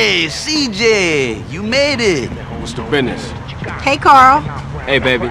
CJ, you made it. What's the business? Hey, Carl. Hey, baby.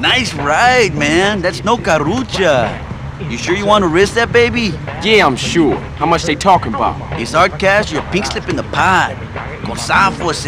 Nice ride, man. That's no carucha. You sure you want to risk that, baby? Yeah, I'm sure. How much they talking about? It's our cash, your pink slip in the pot. Con safos.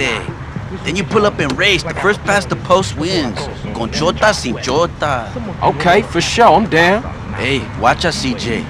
Then you pull up and race. The first past the post wins. Con chota sin chota. Okay, for sure. I'm down. Hey, watch out, CJ.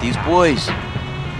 These boys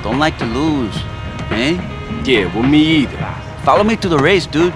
don't like to lose. Eh? Yeah, well, me either. Follow me to the race, dude.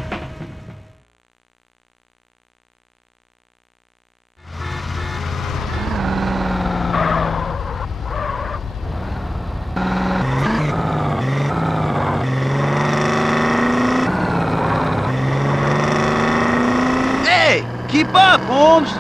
Hey, keep up, Holmes.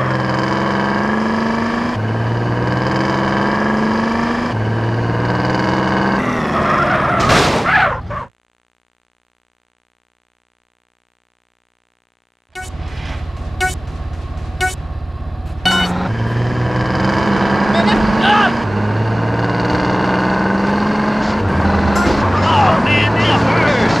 Oh, man, that hurts.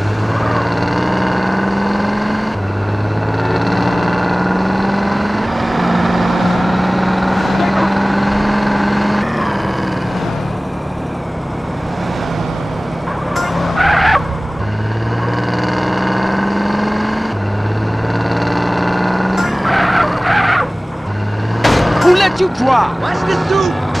Who let you drive? Watch this dude.